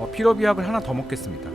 어, 피로비약을 하나 더 먹겠습니다.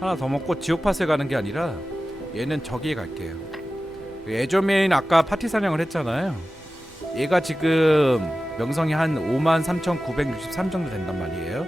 하나 더 먹고 지옥팟에 가는 게 아니라 얘는 저기에 갈게요. 그 에조메인 아까 파티 사냥을 했잖아요. 얘가 지금 명성이 한 53,963 정도 된단 말이에요.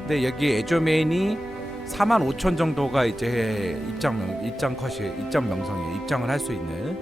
근데 여기 에조메인이 45,000 정도가 이제 입장 명, 입장 컷이 입장 명성이에요. 입장을 할 수 있는.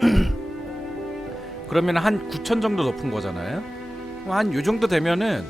그러면 한 9,000 정도 높은 거잖아요. 한 요 정도 되면은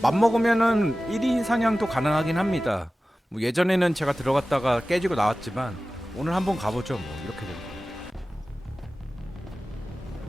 맘먹으면은 1인 사냥도 가능하긴 합니다. 뭐 예전에는 제가 들어갔다가 깨지고 나왔지만 오늘 한번 가보죠. 뭐 이렇게 됩니다.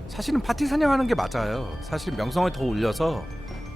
사실은 파티 사냥하는 게 맞아요. 사실 명성을 더 올려서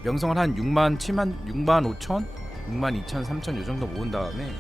명성을 한 6만 7만 6만 5천, 6만 2천, 3천 요 정도 모은 다음에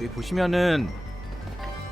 여기 보시면은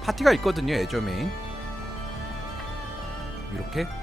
파티가 있거든요. 애저메인 이렇게 어,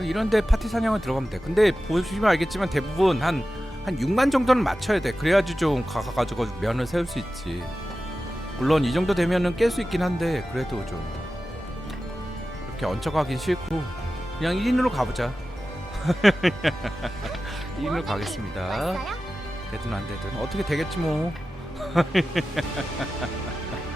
이런데 파티 사냥을 들어가면 돼. 근데 보시면 알겠지만 대부분 한 한 6만 정도는 맞춰야 돼. 그래야지 좀 가가지고 면을 세울 수 있지. 물론 이 정도 되면은 깰 수 있긴 한데 그래도 좀 이렇게 얹혀가긴 싫고 그냥 1인으로 가보자. 1인으로 가겠습니다. 왔어요? 되든 안 되든 어떻게 되겠지 뭐. 음,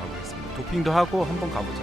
가보겠습니다. 도핑도 하고 한번 가보자.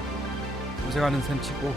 고생하는 셈 치고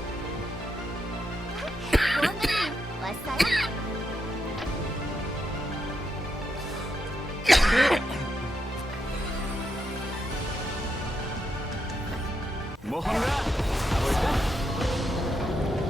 왔어요?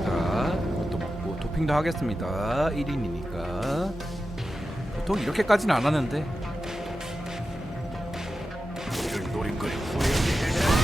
자, 이것도 먹고 도핑도 하겠습니다. 1인이니까. 보통 이렇게까지는 안 하는데.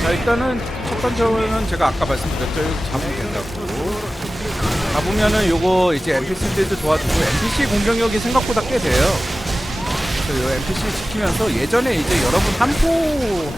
자, 일단은 첫 번째는 제가 아까 말씀드렸죠. 잡으면 된다고. 잡으면은 요거 이제 NPC들도 도와주고 NPC 공격력이 생각보다 꽤 돼요. 그래서 요 NPC 지키면서 예전에 이제 여러분 한포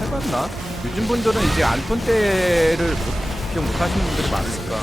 해봤나? 요즘 분들은 이제 안폰 때를 못 기억 못 하시는 분들이 많으니까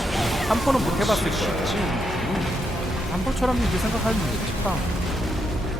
한포는 못 해봤을 거예요. 음, 한포처럼 이제 생각하면 이제 책방.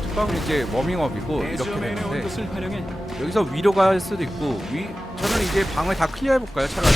책방은 이제 워밍업이고 이렇게 되는데 여기서 위로 갈 수도 있고 위 저는 이제 방을 다 클리어해 볼까요 차라리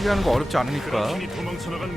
클리어하는 거 어렵지 않으니까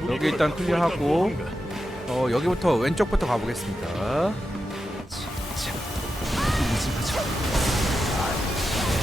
여기 일단 클리어하고 어 여기부터 왼쪽부터 가보겠습니다.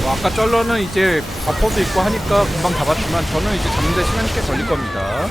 뭐 아까 쩔러는 이제 버퍼도 있고 하니까 금방 잡았지만 저는 이제 잡는데 시간이 꽤 걸릴 겁니다.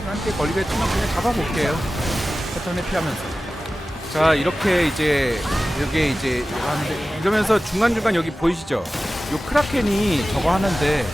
시간이 꽤 걸리겠지만 그냥 잡아볼게요. 패턴 회피하면서. 자 이렇게 이제 여기 이제 이러면서 중간중간 여기 보이시죠? 요 크라켄이 저거 하는데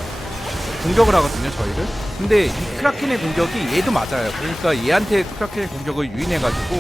공격을 하거든요 저희를 근데 이 크라켄의 공격이 얘도 맞아요 그러니까 얘한테 크라켄의 공격을 유인해가지고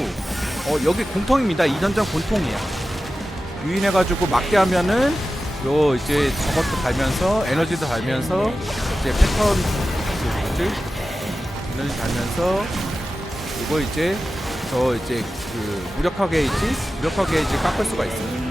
어 여기 공통입니다 이전전 공통이야 유인해가지고 맞게 하면은 요 이제 저것도 달면서 에너지도 달면서 이제 패턴 그 뭐지 에너지 달면서 이거 이제 저 이제 그 무력화 게이지 무력화 게이지 깎을 수가 있어요.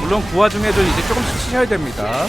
물론 그 와중에도 이제 조금씩 치셔야 됩니다.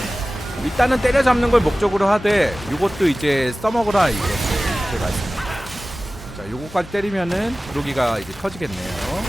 일단은 때려잡는 걸 목적으로 하되 요것도 이제 써먹으라 이거 제가 있습니다. 자 요거까지 때리면은 그로기가 이제 터지겠네요.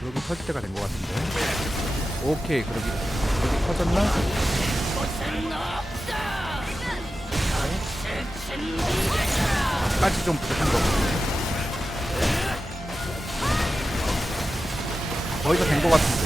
그로기 터질 때가 된 것 같은데. 오케이 그로기 그로기 터졌나? 까지 좀 부족한 거고 거의 다된거 같은데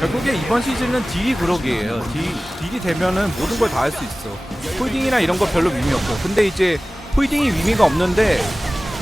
결국에 이번 시즌은 딜이 그러기에요. 딜, 딜이 되면은 모든 걸 다 할 수 있어. 홀딩이나 이런 거 별로 의미 없고. 근데 이제 홀딩이 의미가 없는데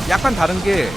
약간 다른 게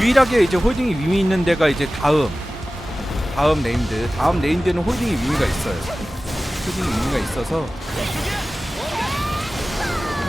유일하게 이제 홀딩이 의미 있는 데가 이제 다음 다음 네임드. 다음 네임드는 홀딩이 의미가 있어요. 홀딩이 의미가 있어서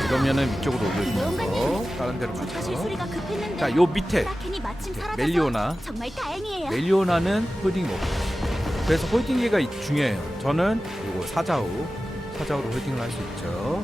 이러면은 위쪽으로 올려주면서 다른 데로 가죠. 자, 요 밑에. 멜리오나. 멜리오나는 홀딩이 없고 그래서 홀딩기가 이- 중요해요. 저는 요거 사자우 사자우로 홀딩을 할 수 있죠.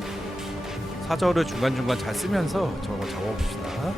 사자우를 중간 중간 잘 쓰면서 저거 잡아봅시다.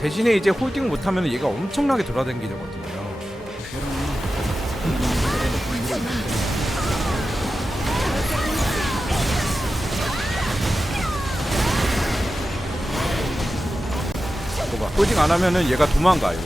대신에 이제 홀딩 못하면 얘가 엄청나게 돌아다니거든요. 뭐가 홀딩 안 하면은 얘가 도망가요.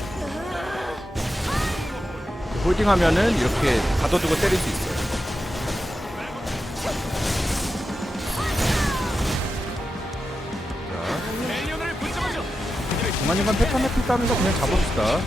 홀딩하면은 이렇게 가둬두고 때릴 수 있어요. 자. 중간중간 패턴 해필 따면서 그냥 잡읍시다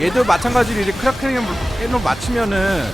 얘도 마찬가지로 이제 크라켄으로 맞추면은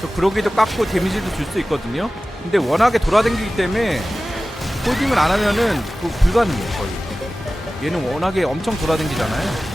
저 그러기도 깎고 데미지도 줄 수 있거든요. 근데 워낙에 돌아다니기 때문에 홀딩을 안 하면은 그 불가능해요, 거의. 얘는 워낙에 엄청 돌아다니잖아요.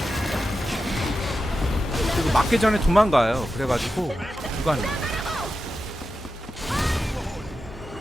그리고 맞기 전에 도망가요. 그래가지고 불가능해요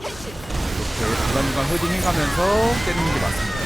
이렇게 중간중간 홀딩 해가면서 때리는 게 맞습니다.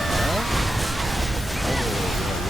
아이고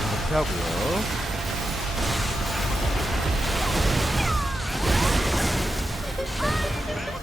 이거 피하고요.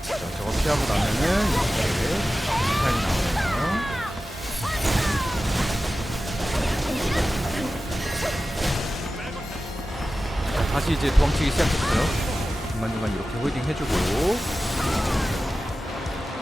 자, 저거 피하고 나면은 이렇게. 스타일이 나오 다시 이제 도망치기 시작했어요. 중간중간 이렇게 홀딩 해주고.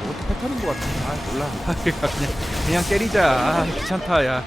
이것도 패턴인 것 같은데. 아 몰라. 그냥 그냥 때리자. 아, 귀찮다 야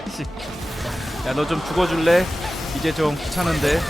야 너 좀 죽어줄래? 이제 좀 귀찮은데.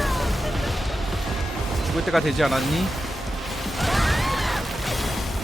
죽을 때가 되지 않았니?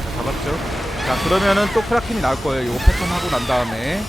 자 잡았죠? 자 그러면은 또 크라켄이 나올 거예요. 요 패턴 하고 난 다음에.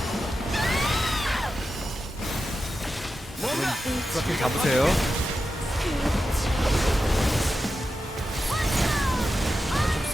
크라켄 잡으세요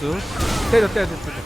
자, 촉수 때려 때려 때려.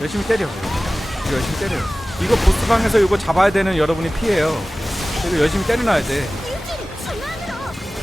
열심히 때려. 이거 열심히 때려. 이거 보스 방에서 이거 잡아야 되는 여러분이 피해요. 그리고 열심히 때려놔야 돼.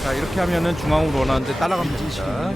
자 이렇게 하면은 중앙으로 원하는데 따라가면 됩니다.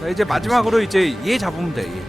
자 이제 마지막으로 이제 얘 잡으면 돼. 얘.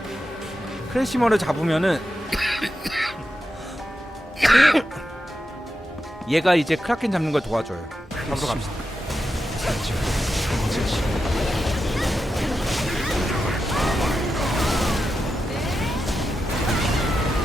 크래시머를 잡으면은 얘가 이제 크라켄 잡는 걸 도와줘요. 잡으러 갑시다.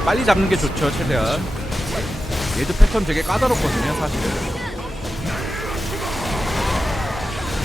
빨리 잡는 게 좋죠 최대한. 얘도 패턴 되게 까다롭거든요 사실은.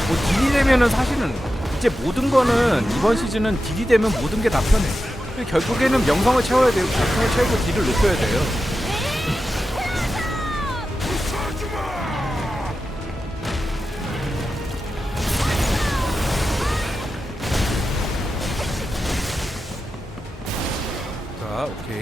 뭐 딜이 되면은 사실은 이제 모든 거는 이번 시즌은 딜이 되면 모든 게 다 편해. 결국에는 명성을 채워야 돼요. 명성을 채우고 딜을 높여야 돼요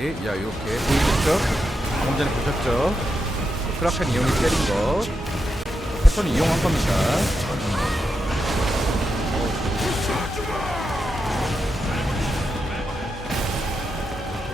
자 오케이 야 이렇게. 보이셨죠? 방금 전에 보셨죠? 크라켄 이용해 때린 거. 패턴 이용한 겁니다.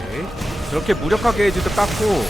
오케이. 저렇게 무력하게 해지도 깎고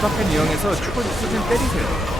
크라켄 이용해서 축구 수준 때리세요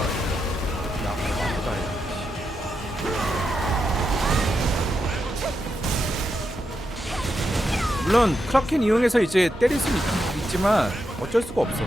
물론 크라켄 이용해서 이제 때릴 수는 있, 지만 어쩔 수가 없어.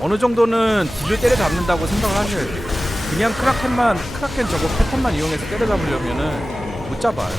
어느 정도는 딜을 때려잡는다고 생각을 하셔야 돼요. 그냥 크라켄만 크라켄 저거 패턴만 이용해서 때려잡으려면은 못 잡아요.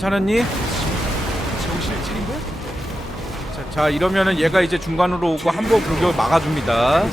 정신 차렸니? 정신을 차린 거야? 자, 자, 이러면은 얘가 이제 중간으로 오고 한번 공격을 막아줍니다.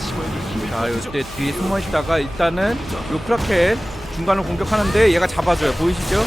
자, 요때 뒤에 숨어 있다가 일단은 요 크라켄 중간을 공격하는데 얘가 잡아줘요. 보이시죠?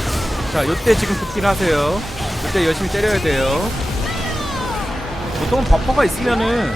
자, 요때 지금 붙긴 하세요. 요때 열심히 때려야 돼요. 보통은 버퍼가 있으면은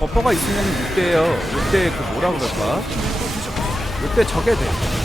버퍼가 있으면은 이때요. 요때 그 뭐라 그럴까? 요때 저게 돼.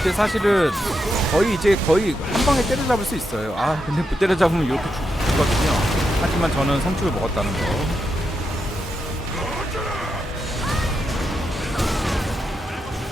이때 사실은 거의 이제 거의 한 방에 때려잡을 수 있어요. 아 근데 못 때려잡으면 이렇게 죽- 죽거든요. 하지만 저는 성축을 먹었다는 거.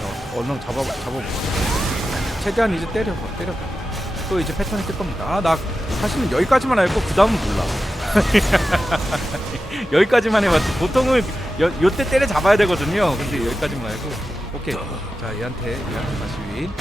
어, 얼른 잡아 잡아. 최대한 이제 때려 때려. 또 이제 패턴이 뜰 겁니다. 아, 나 사실은 여기까지만 알고 그 다음은 몰라. 여기까지만 해봤지. 보통은 요, 요때 때려 잡아야 되거든요. 근데 여기까지만 알고. 오케이. 자, 얘한테 얘한테 다시 윈.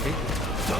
오케이. 자.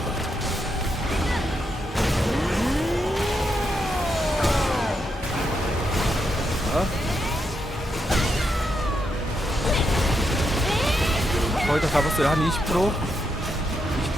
거의 다 잡았어요. 한 20%?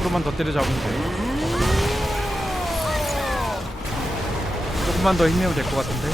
20%만 더 때려 잡으면 돼. 조금만 더 힘내면 될 것 같은데.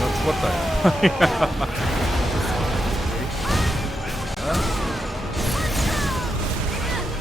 나 죽었다. 야.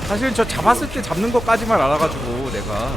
사실 저 잡았을 때 잡는 것까지만 알아가지고 내가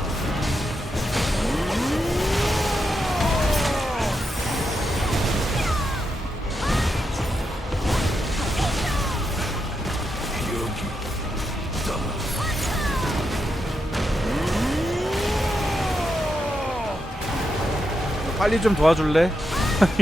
빨리 좀 도와줄래?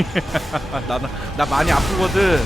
나는 나 많이 아프거든.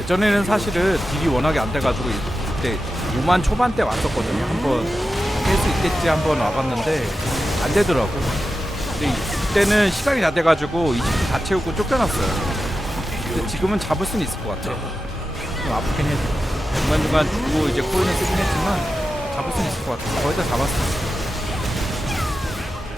예전에는 사실은 딜이 워낙에 안 돼가지고 그때 5만 초반대 왔었거든요. 한번 깰 수 있겠지 한번 와봤는데 안 되더라고. 근데 이때는 시간이 다 돼가지고 20분 다 채우고 쫓겨났어요. 근데 지금은 잡을 수는 있을 것 같아. 좀 아프긴 해. 중간중간 죽고 이제 코인을 쓰긴 했지만 잡을 수는 있을 것 같아. 거의 다 잡았어.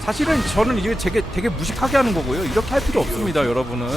사실은 저는 이게 되게, 되게 무식하게 하는 거고요. 이렇게 할 필요 없습니다, 여러분은.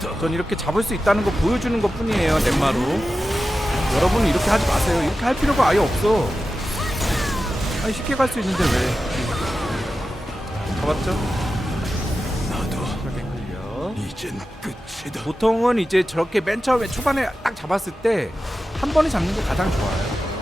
전 이렇게 잡을 수 있다는 거 보여주는 것 뿐이에요, 넷마로. 여러분은 이렇게 하지 마세요. 이렇게 할 필요가 아예 없어. 아니, 쉽게 갈 수 있는데 왜. 잡았죠? 이젠 끝이다. 보통은 이제 저렇게 맨 처음에 초반에 딱 잡았을 때 한 번에 잡는 게 가장 좋아요.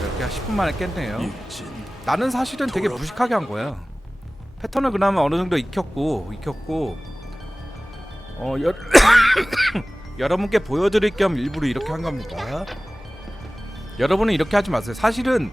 이렇게 한 10분 만에 깼네요. 이젠 나는 사실은 되게 무식하게 한 거야. 패턴을 그나마 어느 정도 익혔고 익혔고 어 여, 여러분께 보여드릴 겸 일부러 이렇게 한 겁니다. 여러분은 이렇게 하지 마세요. 사실은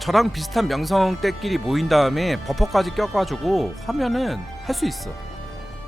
저랑 비슷한 명성 때끼리 모인 다음에 버퍼까지 껴가지고 하면은 할 수 있어.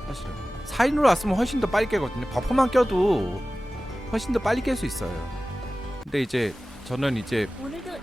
사실은 4인으로 왔으면 훨씬 더 빨리 깨거든요. 버퍼만 껴도 훨씬 더 빨리 깰 수 있어요. 근데 이제 저는 이제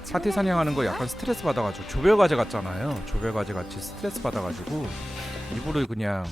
사태 사냥하는 거 약간 스트레스 받아가지고 조별 과제 같잖아요. 조별 과제 같이 스트레스 받아가지고 일부러 그냥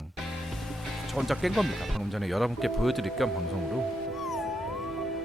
저 혼자 깬 겁니다. 방금 전에 여러분께 보여드릴 겸 방송으로.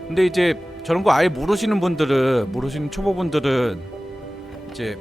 근데 이제 저런 거 아예 모르시는 분들은 모르시는 초보분들은 이제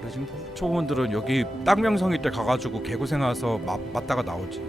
모르시는 초보분들은 여기 땅 명성일 때 가가지고 개고생해서 맞, 맞다가 나오지.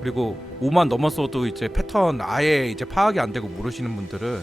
그리고 5만 넘었어도 이제 패턴 아예 이제 파악이 안 되고 모르시는 분들은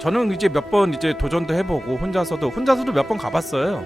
저는 이제 몇 번 이제 도전도 해보고 혼자서도 혼자서도 몇 번 가봤어요.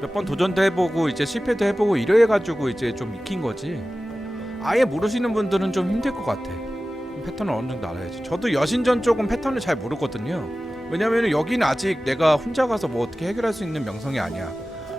몇 번 도전도 해보고 이제 실패도 해보고 이래가지고 이제 좀 익힌 거지. 아예 모르시는 분들은 좀 힘들 것 같아. 패턴을 어느 정도 알아야지. 저도 여신전 쪽은 패턴을 잘 모르거든요. 왜냐면은 여기는 아직 내가 혼자 가서 뭐 어떻게 해결할 수 있는 명성이 아니야.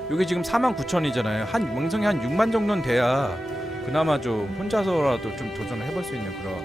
여기 지금 4만 9천이잖아요. 한 명성이 한 6만 정도는 돼야 그나마 좀 혼자서라도 좀 도전을 해볼 수 있는 그런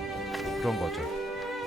그런 거죠.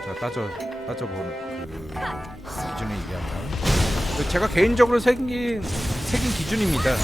자 따져 따져본 그 기준을 얘기하면 제가 개인적으로 새긴 새긴 기준입니다.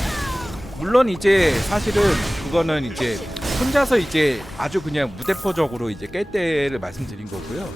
물론 이제 사실은 그거는 이제 혼자서 이제 아주 그냥 무대포적으로 이제 깰 때를 말씀드린 거고요.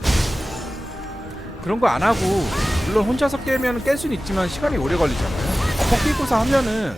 그런 거 안 하고 물론 혼자서 깨면 깰 수는 있지만 시간이 오래 걸리잖아요. 끼고서 하면은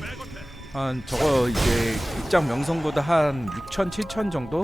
한 저거 이제 입장 명성보다 한 6천 7천 정도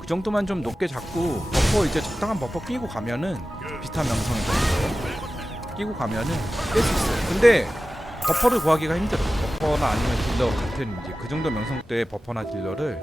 그 정도만 좀 높게 잡고 버퍼 이제 적당한 버퍼 끼고 가면은 비슷한 명성이 되죠. 끼고 가면은 깰 수 있어요. 근데 버퍼를 구하기가 힘들어. 버퍼나 아니면 딜러 같은 이제 그 정도 명성 때 버퍼나 딜러를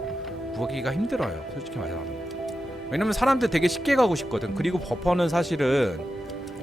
구하기가 힘들어요. 솔직히 말하면. 왜냐면 사람들 되게 쉽게 가고 싶거든. 그리고 버퍼는 사실은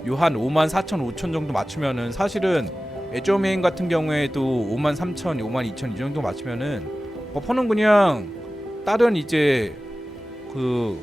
요 한 5만 4천 5천 정도 맞추면은 사실은 애저메인 같은 경우에도 5만 3천, 5만 2천 이 정도 맞추면은 버퍼는 그냥 다른 이제 그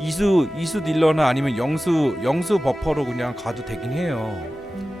이수 이수 딜러나 아니면 영수 영수 버퍼로 그냥 가도 되긴 해요.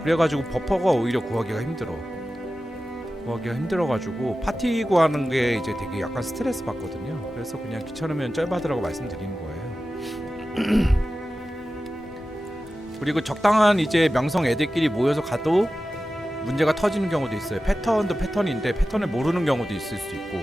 그래가지고 버퍼가 오히려 구하기가 힘들어. 구하기가 힘들어가지고 파티 구하는 게 이제 되게 약간 스트레스 받거든요. 그래서 그냥 귀찮으면 쩔받으라고 말씀드리는 거예요. 그리고 적당한 이제 명성 애들끼리 모여서 가도 문제가 터지는 경우도 있어요. 패턴도 패턴인데 패턴을 모르는 경우도 있을 수 있고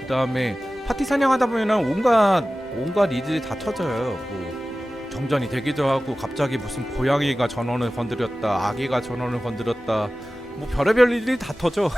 그 다음에 파티 사냥하다 보면은 온갖 온갖 리들이 다 터져요. 뭐 정전이 되기도 하고 갑자기 무슨 고양이가 전원을 건드렸다, 아기가 전원을 건드렸다, 뭐 별의별 일이 다 터져.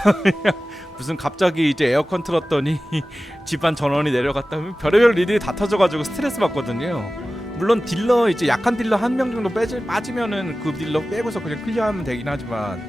무슨 갑자기 이제 에어컨 틀었더니 집안 전원이 내려갔다면 별의별 일이 다 터져가지고 스트레스 받거든요. 물론 딜러 이제 약한 딜러 한 명 정도 빼지, 빠지면은 그 딜러 빼고서 그냥 클리어하면 되긴 하지만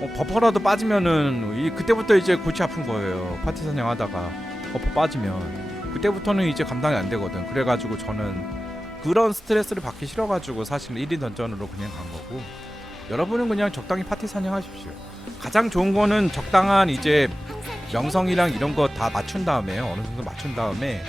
어, 버퍼라도 빠지면은 이 그때부터 이제 골치 아픈 거예요. 파티 사냥하다가 버퍼 빠지면 그때부터는 이제 감당이 안 되거든. 그래가지고 저는 그런 스트레스를 받기 싫어가지고 사실 1인 던전으로 그냥 간 거고 여러분은 그냥 적당히 파티 사냥하십시오. 가장 좋은 거는 적당한 이제 명성이랑 이런 거 다 맞춘 다음에 어느 정도 맞춘 다음에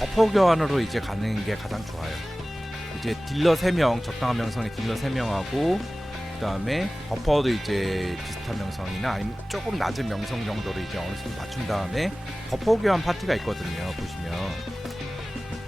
버퍼 교환으로 이제 가는 게 가장 좋아요. 이제 딜러 3명 적당한 명성의 딜러 3명하고 그다음에 버퍼도 이제 비슷한 명성이나 아니면 조금 낮은 명성 정도로 이제 어느 정도 맞춘 다음에 버퍼 교환 파티가 있거든요. 보시면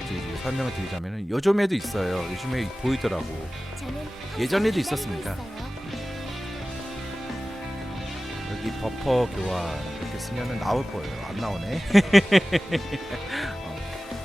이제 이제 설명을 드리자면은 요즘에도 있어요. 요즘에 보이더라고. 예전에도 있었습니다. 여기 버퍼 교환 이렇게 쓰면은 나올 거예요. 안 나오네. 어.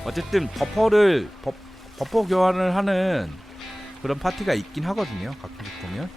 어쨌든 버퍼를 버, 버퍼 교환을 하는 그런 파티가 있긴 하거든요. 가끔씩 보면.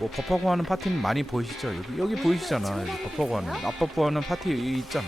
뭐 버퍼 교환하는 파티는 많이 보이시죠? 여기 여기 보이시잖아. 여기 버퍼 교환은 앞버퍼 교환하는 파티 있잖아.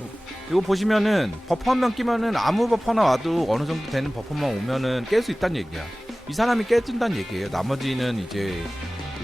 어, 이거 보시면은 버퍼 한 명 끼면은 아무 버퍼나 와도 어느 정도 되는 버퍼만 오면은 깰 수 있다는 얘기야. 이 사람이 깨진다는 얘기예요. 나머지는 이제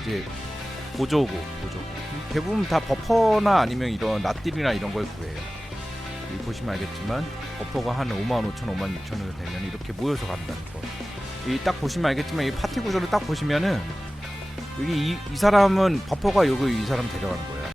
이제 보조고 보조. 대부분 다 버퍼나 아니면 이런 낫딜이나 이런 걸 구해요. 보시면 알겠지만 버퍼가 한 5만 5천, 5만 6천으로 되면 이렇게 모여서 간다는 거. 이 딱 보시면 알겠지만 이 파티 구조를 딱 보시면은 여기 이, 이 사람은 버퍼가 여기 이 사람 데려가는 거야.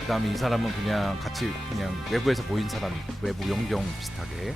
그다음에 이 사람은 그냥 같이 그냥 외부에서 모인 사람 외부 용병 비슷하게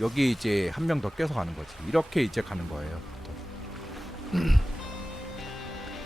여기 이제 한 명 더 껴서 가는 거지. 이렇게 이제 가는 거예요.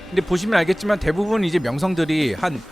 근데 보시면 알겠지만 대부분 이제 명성들이 한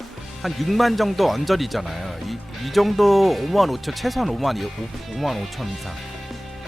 한 6만 정도 언저리잖아요. 이, 이 정도 5만 5천 최소한 5만 5, 5만 5천 이상.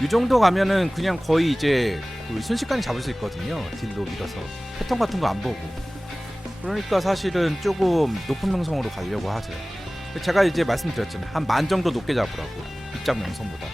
이 정도 가면은 그냥 거의 이제 그 순식간에 잡을 수 있거든요. 딜로 밀어서 패턴 같은 거 안 보고. 그러니까 사실은 조금 높은 명성으로 가려고 하죠. 제가 이제 말씀드렸잖아요. 한 만 정도 높게 잡으라고 입장 명성보다.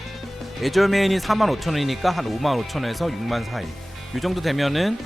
에저메인이 4만 5천 원이니까 한 5만 5천에서 6만 사이. 이 정도 되면은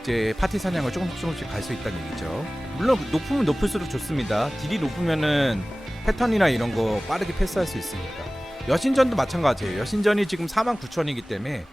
이제 파티 사냥을 조금씩 조금씩 갈 수 있다는 얘기죠. 물론 높으면 높을수록 좋습니다. 딜이 높으면은 패턴이나 이런 거 빠르게 패스할 수 있으니까. 여신전도 마찬가지예요. 여신전이 지금 4만 9천이기 때문에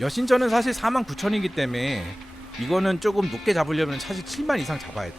여신전은 사실 4만 9천이기 때문에 이거는 조금 높게 잡으려면 사실 7만 이상 잡아야 돼.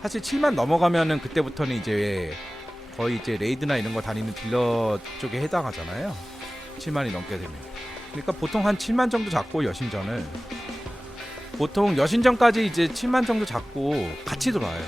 사실 7만 넘어가면은 그때부터는 이제 거의 이제 레이드나 이런 거 다니는 딜러 쪽에 해당하잖아요. 7만이 넘게 되면. 그러니까 보통 한 7만 정도 잡고 여신전을 보통 여신전까지 이제 7만 정도 잡고 같이 돌아요.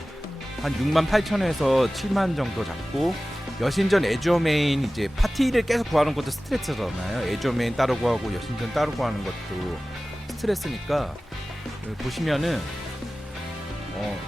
한 6만 8천에서 7만 정도 잡고 여신전 에주어 메인 이제 파티를 계속 구하는 것도 스트레스잖아요. 에주어 메인 따로 구하고 여신전 따로 구하는 것도 스트레스니까 여기 보시면은 어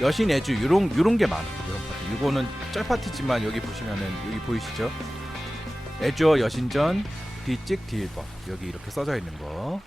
여신 에주 요런 요런 게 많아. 요런 파티. 이거는 쩔 파티지만 여기 보시면은 여기 보이시죠? 에주어 여신전 뒤찍 딜버 여기 이렇게 써져 있는 거.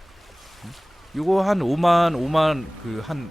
음? 요거 한 5만 5만 그 한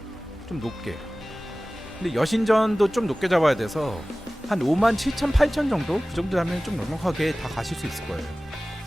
좀 높게. 근데 여신전도 좀 높게 잡아야 돼서 한 5만 7천 8천 정도 그 정도 하면 좀 넉넉하게 다 가실 수 있을 거예요.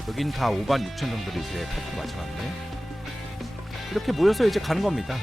여긴 다 5만 6천 정도를 이제 파티 맞춰놨네. 이렇게 모여서 이제 가는 겁니다.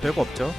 별거 없죠.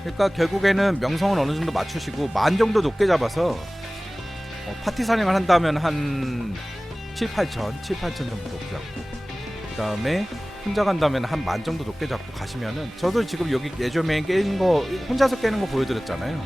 그러니까 결국에는 명성은 어느 정도 맞추시고 만 정도 높게 잡아서 어, 파티 사냥을 한다면 한 7, 8천, 7, 8천 정도 높게 잡고 그 다음에 혼자 간다면 한 만 정도 높게 잡고 가시면은 저도 지금 여기 예전에 깨는 거 혼자서 깨는 거 보여드렸잖아요.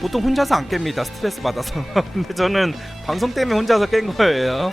보통 혼자서 안 깹니다. 스트레스 받아서. 근데 저는 방송 때문에 혼자서 깬 거예요.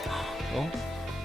어?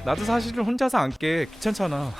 나도 사실은 혼자서 안 깨. 귀찮잖아.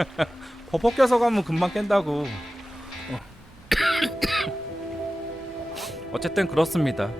버퍼 껴서 가면 금방 깬다고. 어. 어쨌든 그렇습니다.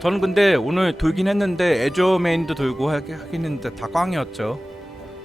저는 근데 오늘 돌긴 했는데 에조 메인도 돌고 하긴 했는데 다 꽝이었죠.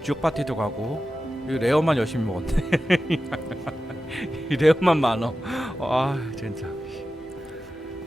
지옥 파티도 가고 이 레어만 열심히 먹었네. 이 레어만 많어. 아 진짜.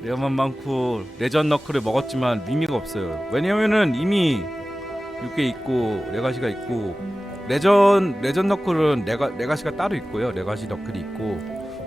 레어만 많고 레전 너클을 먹었지만 의미가 없어요. 왜냐면은 이미 6개 있고 레가시가 있고 레전 레전 너클은 레가 레가시가 따로 있고요. 레가시 너클이 있고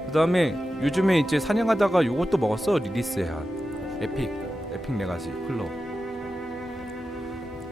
그다음에 요즘에 이제 사냥하다가 요것도 먹었어 리리스한 에픽 에픽 레가시 클럽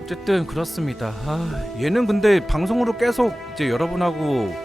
어쨌든 그렇습니다. 아, 얘는 근데 방송으로 계속 이제 여러분하고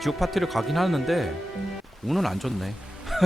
지옥 파티를 가긴 하는데 운은 안 좋네.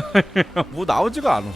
뭐 나오지가 않아.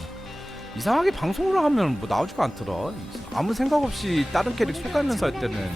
이상하게 방송으로 하면 뭐 나오지가 않더라. 아무 생각 없이 다른 캐릭 속가면서 할 때는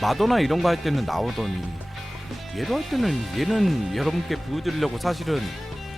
마도나 이런 거 할 때는 나오더니 얘로 할 때는 얘는 여러분께 보여드리려고 사실은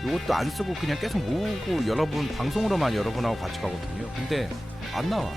이것도 안 쓰고 그냥 계속 모으고 여러분 방송으로만 여러분하고 같이 가거든요. 근데 안 나와.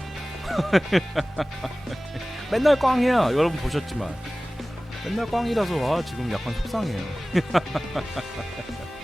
맨날 꽝이야. 여러분 보셨지만 맨날 꽝이라서 아 지금 약간 속상해요.